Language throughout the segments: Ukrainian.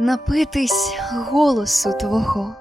напитись голосу Твого,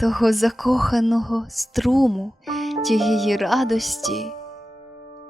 того закоханого струму, тієї радості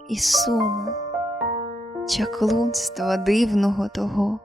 і суму, чаклунства дивного того,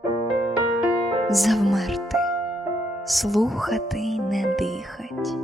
завмерти, слухати й не дихать,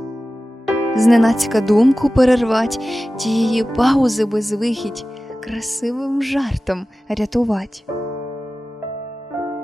зненацька думку перервать, тієї паузи безвихідь, красивим жартом рятувать.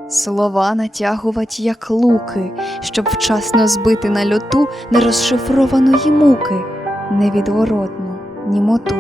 Слова натягувать, як луки, щоб вчасно збити на льоту нерозшифрованої муки, невідворотну німоту,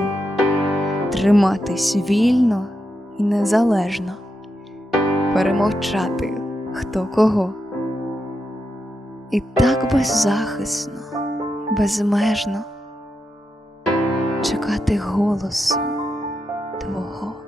триматись вільно і незалежно, перемовчати хто кого. І так беззахисно, безмежно чекати голосу Твого.